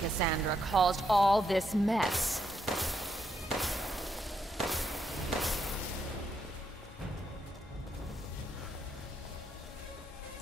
Cassandra, caused all this mess.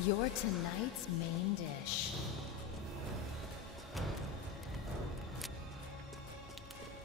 You're tonight's main dish.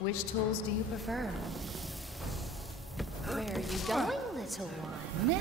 Which tools do you prefer? Where are you going, little one?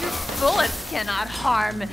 Your bullets cannot harm.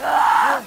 Ah!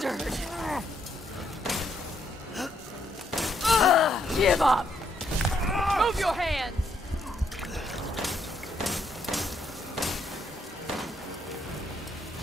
Bastard! Give up! Move your hands!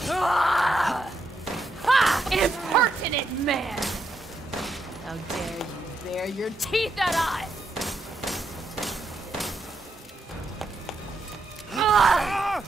Ha! Impertinent man! How dare you bare your teeth at us! Ah!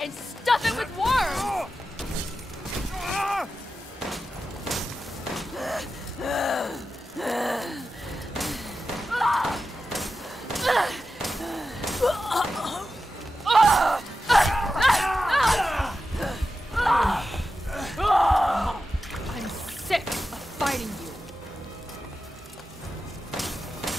And stuff it with worms! Ah!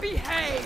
Behave!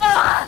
Ah!